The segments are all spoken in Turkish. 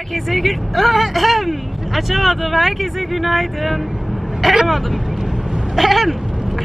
Herkese gün... Açamadım. Herkese günaydın. Açamadım.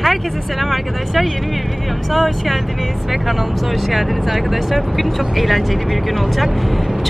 Herkese selam arkadaşlar. Yeni bir videomuza hoş geldiniz ve kanalımıza hoş geldiniz arkadaşlar. Bugün çok eğlenceli bir gün olacak.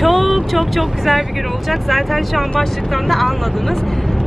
Çok çok çok güzel bir gün olacak. Zaten şu an başlıktan da anladınız.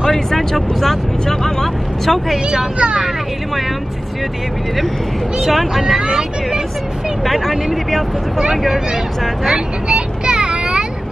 O yüzden çok uzatmayacağım ama çok heyecanlıyım böyle. Elim ayağım titriyor diyebilirim. Şu an annemlere gidiyoruz. Ben annemi de bir haftadır falan görmüyorum zaten.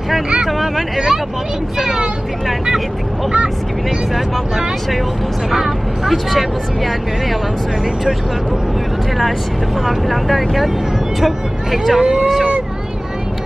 Kendimi tamamen eve kapattım. Güzel oldu, dinlendik, ettik. Oh mis gibi ne güzel. Vallahi bir şey olduğu zaman hiçbir şey yapasım gelmiyor. Ne yalan söyleyeyim. Çocuklar kokuluydu, telaşlıydı falan filan derken çok heyecanlı bir şey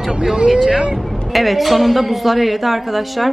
Çok yoğun geçiyor. Evet sonunda buzlar eridi arkadaşlar.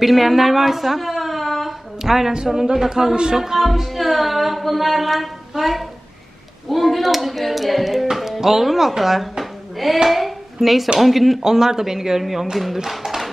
Bilmeyenler varsa aynen sonunda da kavuştuk. Kavuştuk bunlarla. Hay. 10 gün oldu görmeyeli. Olur mu o kadar? Eee? Neyse 10 gün onlar da beni görmüyor 10 gündür.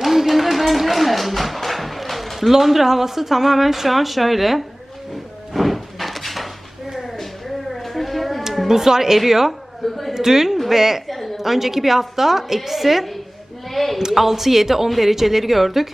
10 gündür ben görmedim. Londra havası tamamen şu an şöyle. Buzlar eriyor. Dün ve önceki bir hafta eksi 6, 7, 10 dereceleri gördük.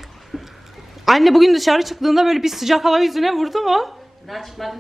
Anne bugün dışarı çıktığında böyle bir sıcak hava yüzüne vurdu mu? Daha çıkmadım.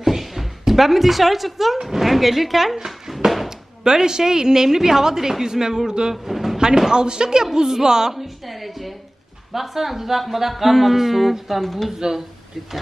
Ben mi dışarı çıktım? Ben gelirken böyle şey nemli bir hava direkt yüzüme vurdu. Hani alıştık ya buzluğa. 13 derece. Baksana dudak madak kalmadı soğuktan buzlu dükkan.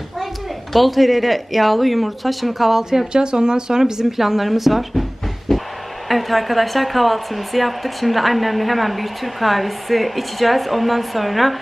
Bol tereyağlı yumurta. Şimdi kahvaltı yapacağız. Ondan sonra bizim planlarımız var. Evet arkadaşlar kahvaltımızı yaptık. Şimdi annemle hemen bir Türk kahvesi içeceğiz. Ondan sonra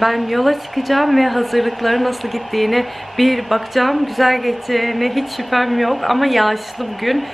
ben yola çıkacağım ve hazırlıkları nasıl gittiğini bir bakacağım. Güzel geçeceğine hiç şüphem yok ama yağışlı bugün.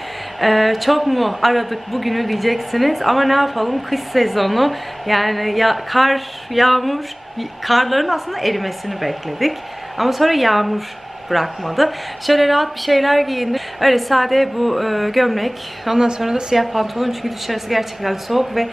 E, çok mu aradık bugünü diyeceksiniz ama ne yapalım kış sezonu yani ya, kar, yağmur, karların aslında erimesini bekledik. Ama sonra yağmur bırakmadı. Şöyle rahat bir şeyler giyindim. Öyle sade bu e, gömlek. Ondan sonra da siyah pantolon çünkü dışarısı gerçekten soğuk ve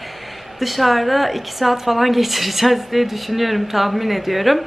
dışarıda 2 saat falan geçireceğiz diye düşünüyorum, tahmin ediyorum.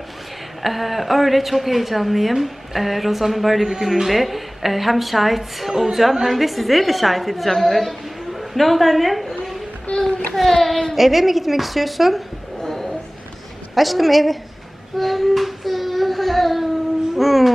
E, öyle çok heyecanlıyım. E, Rozan'ın böyle bir gününde e, hem şahit olacağım hem de sizleri de şahit edeceğim böyle. Ne oldu annem? Eve mi gitmek istiyorsun? Aşkım eve. Hmm.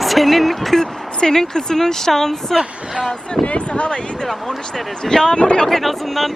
Senin kı- senin kızının şansı. Yağsa neyse hava iyidir ama 13 derece. Yağmur yok en azından.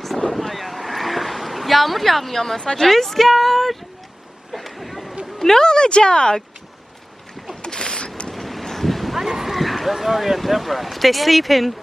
Yağmur yağmıyor ama sadece. Rüzgar. Ne olacak? They're sleeping.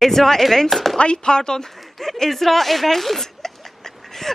Ezra Event. Ay pardon. Ezra Event.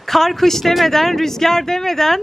Kar kuş demeden, rüzgar demeden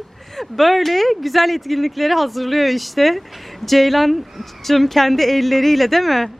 böyle güzel etkinlikleri hazırlıyor işte. Ceylancığım kendi elleriyle değil mi?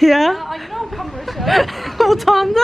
Ya. Utandı.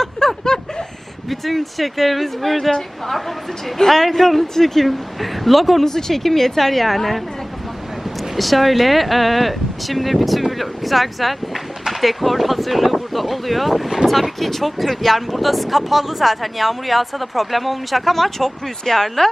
Bütün çiçeklerimiz burada. Arkamızı çek. Arkamı çekeyim. Logonuzu çekim yeter yani. Şöyle e, şimdi bütün güzel güzel dekor hazırlığı burada oluyor. Tabii ki çok kötü. Yani burada kapalı zaten. Yağmur yağsa da problem olmayacak ama çok rüzgarlı.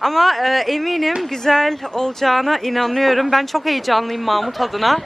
Ama e, eminim güzel olacağına inanıyorum. Ben çok heyecanlıyım Mahmut adına.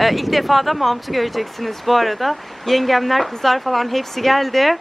E, ilk defa da Mahmut'u göreceksiniz bu arada. Yengemler, kızlar falan hepsi geldi.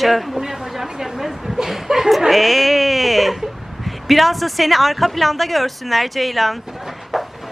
Şöyle. Bunu yapacağını gelmezdim. Ee, biraz da seni arka planda görsünler Ceylan.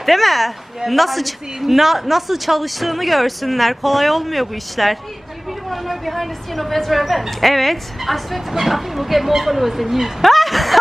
Değil mi? Nasıl ç- na- nasıl çalıştığını görsünler. Kolay olmuyor bu işler. You really want to know behind the scene of Ezra events? Evet. I swear to God, I think we'll get more followers than you.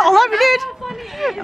Olabilir.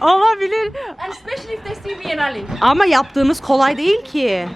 Olabilir. And especially if they see me and Ali. Ama yaptığınız kolay değil ki.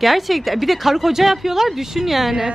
Gerçekten. Bir de karı koca yapıyorlar. Düşün yani.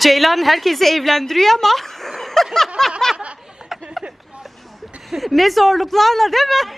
Ceylan herkesi evlendiriyor ama. ne zorluklarla değil mi?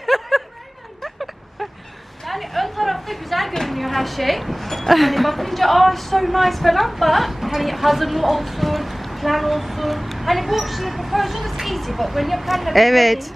Yani ön tarafta güzel görünüyor her şey. Hani bakınca aa so nice falan da hani hazırlığı olsun, plan olsun, Hani bu şimdi proposal is easy but when you're planning a Evet.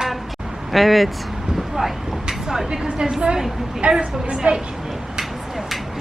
um, Evet. right. So because there's no errors for mistake.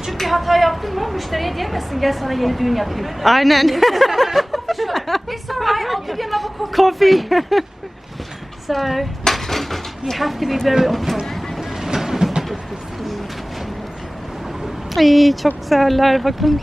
Küçük bir hata yaptın mı müşteriye diyemezsin gel sana yeni düğün yapayım. Aynen. It's alright I'll give you another coffee. Coffee. So you have to be very upfront. Ay çok güzeller bakın.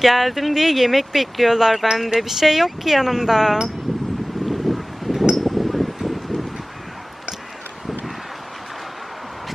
Geldim diye yemek bekliyorlar bende. Bir şey yok ki yanımda.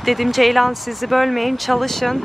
Dedim Ceylan sizi bölmeyin çalışın.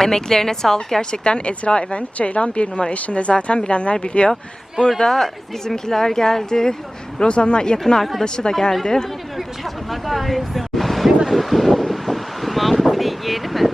Emeklerine sağlık gerçekten Ezra Event. Ceylan bir numara eşinde zaten bilenler biliyor. Burada bizimkiler geldi. Rozan'la yakın arkadaşı da geldi. Mahmut bir de yeğeni mi?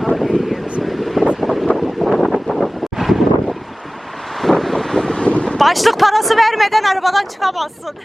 Başlık parası vermeden arabadan çıkamazsın.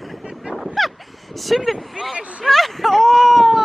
Şimdi Oo!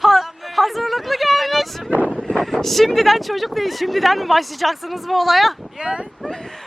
Ha- hazırlıklı gelmiş. Şimdiden çocuk değil, şimdiden mi başlayacaksınız bu olaya?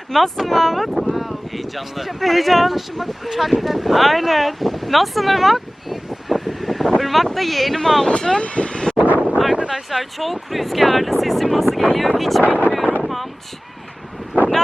Nasılsın Mahmut? Heyecanlı. Heyecan. Aynen. Nasılsın Irmak? Irmak da yeğeni Mahmut'un. Arkadaşlar çok rüzgarlı. Sesim nasıl geliyor hiç bilmiyorum Mahmut. No.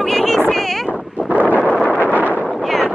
Oh yeah, he's here. Yeah.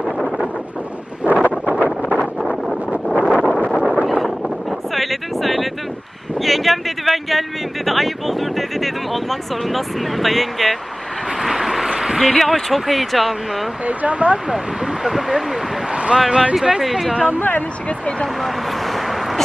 Söyledim söyledim. Yengem dedi ben gelmeyeyim dedi. Ayıp olur dedi dedim. Olmak zorundasın burada yenge. Geliyor çok heyecanlı. Heyecan var mı? Bunun tadı vermiyor. Var var çok heyecanlı. heyecanlı, en şık heyecanlı.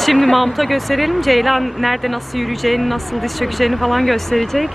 Şimdi Mahmut'a gösterelim. Ceylan nerede nasıl yürüyeceğini, nasıl diz çökeceğini falan gösterecek.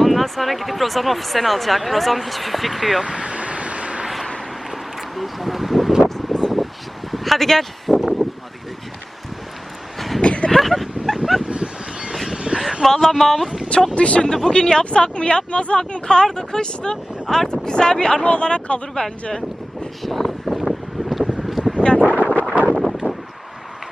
Ondan sonra gidip Rozan ofisten alacak. Rozan hiçbir fikri yok. Hadi gel. Hadi gidelim. Vallahi Mahmut çok düşündü. Bugün yapsak mı, yapmasak mı? Kardı, kıştı. Artık güzel bir anı olarak kalır bence. Gel.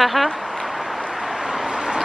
Aha.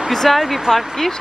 Güzel bir park gir.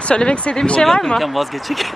Söylemek istediğim bir şey var mı? yakınken vazgeçecek.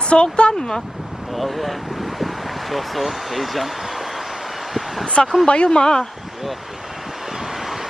Soğuktan mı? Vallahi. Çok soğuk, heyecan. Sakın bayılma ha. Yok.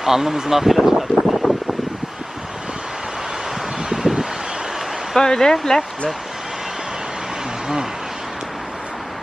Alnımızın akıyla çıkardık. Böyle left. Aha.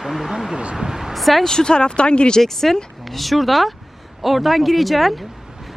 Ben buradan mı gireceğim? Sen şu taraftan gireceksin. Şurada. Oradan gireceksin.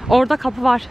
Orada kapı var.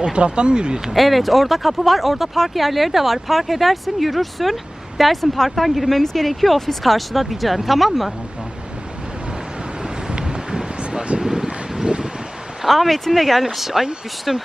O, o taraftan mı yürüyeceğim? Evet orada kapı var. Orada park yerleri de var. Park edersin, yürürsün. Dersin parktan girmemiz gerekiyor. Ofis karşıda diyeceksin. Tamam mı? Tamam tamam. Ahmet'in de gelmiş. Ay düştüm.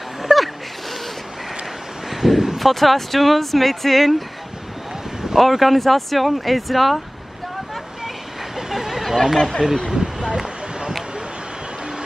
Fotoğrafçımız Metin. Organizasyon Ezra. Damat Ferit.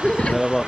Merhaba.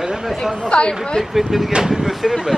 Ben hemen sana nasıl evlilik teklif etmeni geldiğini göstereyim mi?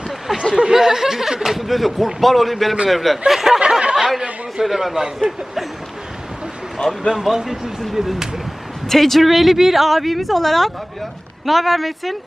Bir çöküyorsun diyorsa kurban olayım benimle evlen. Aynen bunu söylemen lazım. Abi ben vazgeçirsin diye dedim. Tecrübeli bir abimiz olarak. Abi ya. Ne haber Metin?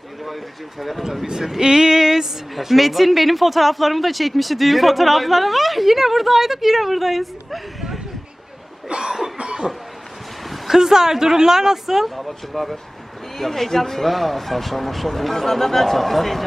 İyiyiz. Metin benim fotoğraflarımı da çekmişti düğün Yine fotoğraflarımı. Yine buradaydık, yine buradayız. Kızlar durumlar nasıl? Damatçım ne haber? İyi heyecanlıyım.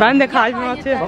Ben de kalbim atıyor.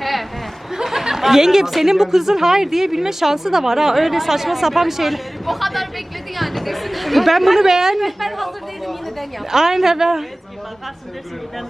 Baboş. Yengem senin bu kızın hayır diyebilme şansı da var ha. Öyle saçma sapan bir şeyler. O kadar bekledi yani desin. Ben bunu beğenmedim. Ben hazır değilim yeniden yap. Aynen ben. Bakarsın dersin ki ben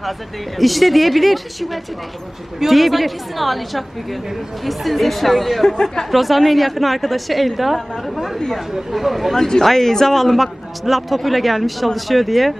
hazır değilim. İşte diyebilir. Diyebilir. Kesin ağlayacak bir gün. Kesin inşallah. Rozan'ın en yakın arkadaşı Elda. Ay zavallım bak laptopuyla gelmiş çalışıyor diye.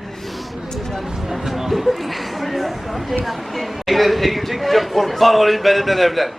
Eğer eğilecek diyeceğim kurban olayım benimle evlen.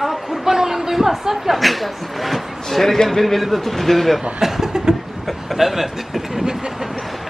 Ama kurban olayım duymazsak yapmayacağız. Şöyle gel benim elimden tut bir deneme yapalım. Hemen.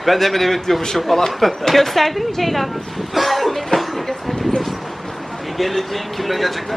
Ben de hemen evet diyormuşum falan. Gösterdin mi Ceylan? Geleceğim. Kimle gelecekler?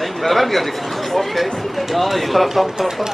Ben. Beraber mi geleceksiniz? Okey. Hayır. Bu taraftan bu taraftan.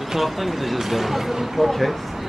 Bu taraftan gideceğiz galiba. Okey.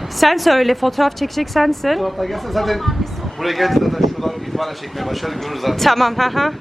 Sen söyle fotoğraf çekecek sensin. Bu hafta gelsen zaten buraya geldi zaten şuradan itibaren çekmeye başladı görürüz zaten. Tamam ha ha.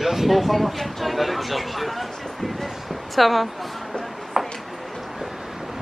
Biraz soğuk ama. bir şey yok. Tamam.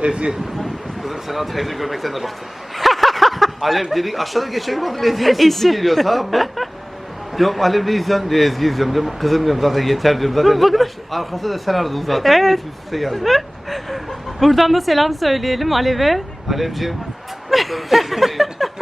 Ezgi. Kızım sen artık evde görmekten de baktın. Alev dedik aşağıda geçen baktım Ezgi'nin sesi İşi. geliyor tamam mı? Yok Alev ne izliyorsun diyor Ezgi izliyorum diyorum. Kızım diyorum zaten yeter diyorum zaten. Bakın. Arkası da sen aradın zaten. Evet. Üst üste geldi. Buradan da selam söyleyelim Alev'e. Alevciğim.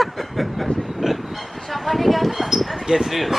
Getiriyor.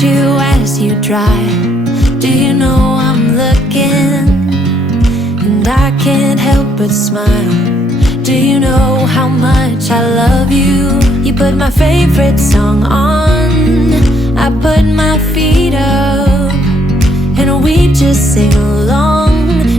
You as you drive. Do you know I'm looking? And I can't help but smile. Do you know how much I love you? You put my favorite song on. I put my feet up. And we just sing along.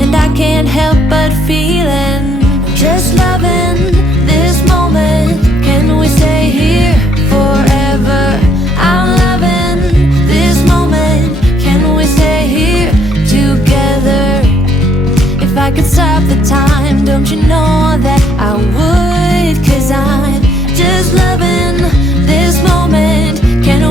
And I can't help but feeling just loving this moment. Can we stay here forever? I'm loving this moment. Can we stay here together? If I could stop the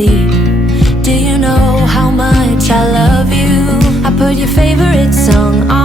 complete. Do you know how much I love you? I put your favorite song on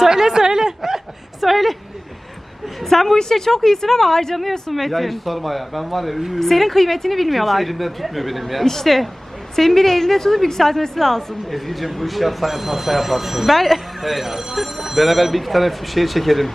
söyle söyle. söyle. Sen bu işte çok iyisin ama harcanıyorsun ya Metin. hiç sorma ya. Ben var ya. Ü, Senin kıymetini bilmiyorlar. Kimse elimden tutmuyor benim ya. İşte. Senin biri elinde tutup yükseltmesi lazım. Ezgi'ciğim bu işi yapsan yaparsa yaparsın. Ben He ya. Beraber bir iki tane şey çekelim.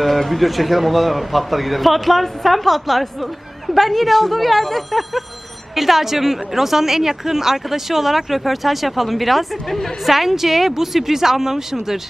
Ee, video çekelim ondan sonra patlar gidelim. patlarsın, sen patlarsın. Ben yine olduğum yerde. Elda'cığım, Rozan'ın en yakın arkadaşı olarak röportaj yapalım biraz. Sence bu sürprizi anlamış mıdır?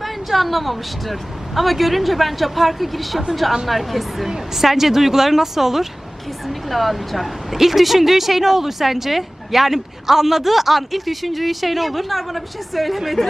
Bence anlamamıştır. Ama görünce bence parka giriş yapınca anlar kesin. Sence duyguları nasıl olur? Kesinlikle ağlayacak. İlk düşündüğü şey ne olur sence? Yani anladığı an ilk düşündüğü şey ne olur? Bunlar bana bir şey söylemedi.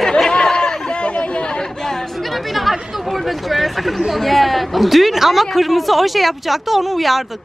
She's gonna be like dress. I could Dün ama kırmızı oje yapacaktı onu uyardık.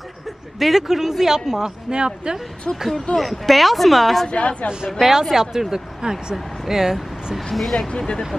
Dedi kırmızı yapma. Ne yaptı? Tutturdu. Beyaz mı? Beyaz yaptırdık. Ha güzel. Ee,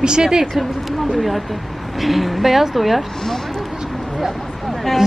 Bir şey değil, kırmızısından da uyardı. Beyaz da uyar.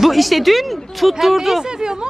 Bu işte dün tutturdu. seviyor mu?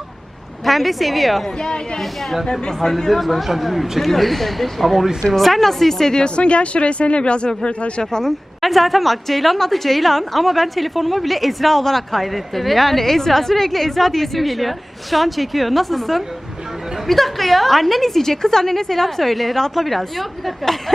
Pembe seviyor. Yani hallederiz ben şu an dediğim gibi. Ama onu istemiyorum. Sen nasıl hissediyorsun? Gel şuraya seninle biraz röportaj yapalım. Ben zaten bak Ceylan'ın adı Ceylan ama ben telefonuma bile Ezra olarak kaydettim. Evet, yani de Ezra sürekli Ezra diyesim geliyor. Şu an çekiyor. Nasılsın? Bir dakika ya. Annen izleyecek. Kız annene selam söyle. Rahatla biraz. Yok bir dakika.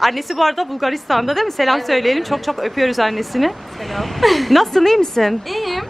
Annesi bu arada Bulgaristan'da değil mi? Selam söyleyelim. Çok çok öpüyoruz annesini. Selam. Nasılsın? iyi misin? İyiyim.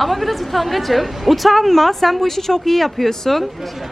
Ama biraz utangaçım. Utanma. Sen bu işi çok iyi yapıyorsun.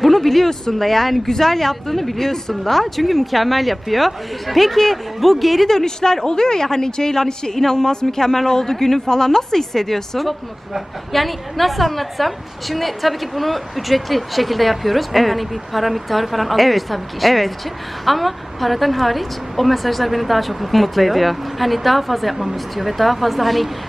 Bunu biliyorsun da yani güzel yaptığını biliyorsun da. Çünkü mükemmel yapıyor. Peki bu geri dönüşler oluyor ya hani Ceylan işte inanılmaz mükemmel oldu günün falan. Nasıl hissediyorsun? Çok mutluyum. Yani nasıl anlatsam? Şimdi tabii ki bunu ücretli şekilde yapıyoruz. Bunun Evet. hani bir para miktarı falan alıyoruz Evet, tabii ki işimiz evet. için. Ama paradan hariç o mesajlar beni daha çok mutlu, Mutlu ediyor. Hani daha fazla yapmamı istiyor ve daha fazla hani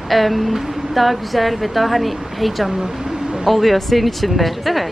em, daha güzel ve daha hani heyecanlı. Oluyor senin için de değil mi?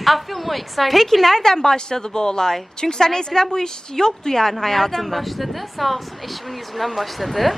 I feel more excited. Peki nereden başladı bu olay? Çünkü sen Nereden- eskiden bu iş yoktu yani Nereden hayatında. başladı? Sağ olsun eşimin yüzünden başladı.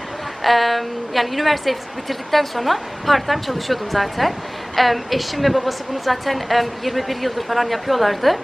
Yani üniversiteyi bitirdikten sonra part time çalışıyordum zaten. Eşim ve babası bunu zaten em, 21 yıldır falan yapıyorlardı.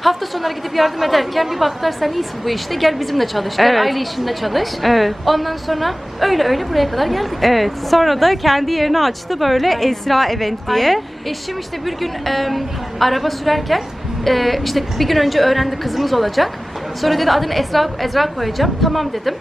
Hafta sonları gidip yardım ederken bir baktılar sen iyisin bu işte gel bizimle çalış, gel Evet. aile işinde çalış. Evet. Ondan sonra öyle öyle buraya kadar geldik. Evet. Sonra da kendi yerini açtı böyle. Esra Event diye. Aynen. Eşim işte bir gün em, araba sürerken e, işte bir gün önce öğrendi kızımız olacak. Sonra dedi adını Ezra, Ezra koyacağım. Tamam dedim.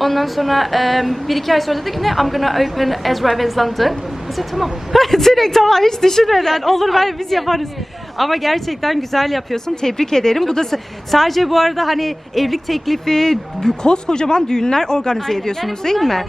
Ondan sonra em, bir iki ay sonra dedi ki ne I'm gonna open Ezra Evans London. I said tamam. Direkt tamam hiç düşünmeden olur ben biz yaparız. Ama gerçekten güzel yapıyorsun. Tebrik ederim. bu da sadece bu arada hani evlilik teklifi, koskocaman düğünler organize Aynen. ediyorsunuz Yani değil mi? hani-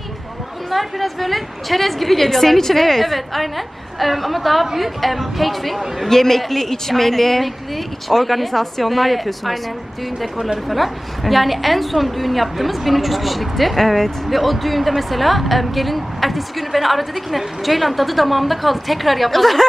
bunlar biraz böyle çerez gibi geliyorlar Senin için bize. evet. Evet aynen. Em, ama daha büyük em, catering. Yemekli, Ve- içmeli, aynen, yemekli, içmeli organizasyonlar ve yapıyorsunuz. Aynen düğün dekorları falan. Yani en son düğün yaptığımız 1300 kişilikti. Evet. Ve o düğünde mesela em, gelin ertesi günü beni aradı dedi ki ne Ceylan tadı damağımda kaldı tekrar yapalım.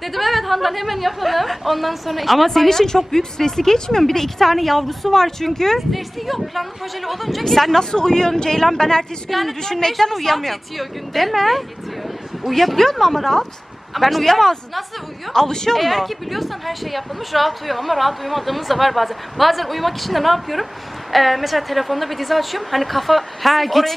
Dedim evet Handan hemen yapalım. Ondan sonra işte Ama senin bayağı- için çok büyük stresli geçmiyor mu? Bir de iki tane yavrusu var çünkü. Stresi yok planlı projeli olunca Sen nasıl uyuyorsun Ceylan? Ben ertesi gün Yani düşünmekten 4-5 saat uyuyamıyorum. yetiyor günde. Değil mi? Yetiyor. Uyuyabiliyor musun ama rahat? Ama ben işte uyuyamazdım. Nasıl uyuyor? Alışıyor Eğer mu? ki biliyorsan her şey yapılmış rahat uyuyor ama rahat uyumadığımız da var bazen. Bazen uyumak için de ne yapıyorum? Ee, mesela telefonda bir dizi açıyorum. Hani kafa Ha, sırf git. oraya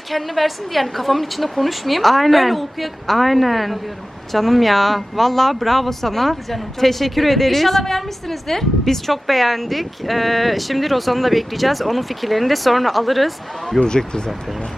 kendini versin diye yani kafamın içinde konuşmayayım. Aynen. Öyle uykuya, Aynen. kalıyorum. Canım ya. Vallahi bravo sana. Peki canım, çok Teşekkür ederim. ederiz. İnşallah beğenmişsinizdir. Biz çok beğendik. Ee, şimdi Rozan'ı da bekleyeceğiz. Onun fikirlerini de sonra alırız. Görecektir zaten ya.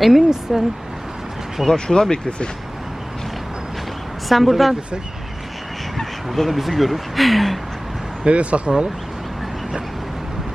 Emin misin? O zaman şuradan beklesek. Sen buradan beklesek. Burada da bizi görür. Nereye saklanalım?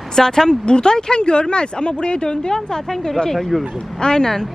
zaten buradayken görmez ama buraya döndüğü an zaten görecek. Zaten görürüz onu. Aynen.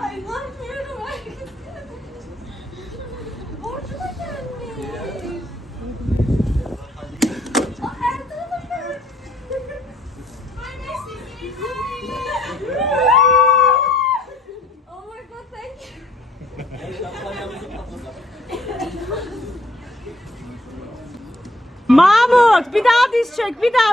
I love Hannah.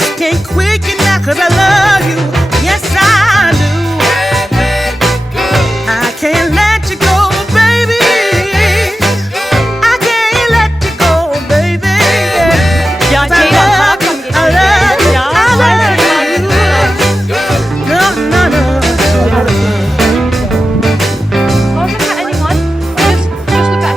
just can't quicken enough cause I love you.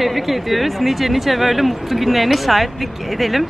tebrik ediyoruz. Nice nice böyle mutlu günlerine şahitlik edelim.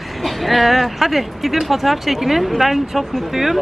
Ee, hadi gidin fotoğraf çekinin. Ben çok mutluyum.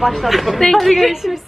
Başladık. Hadi görüşürüz.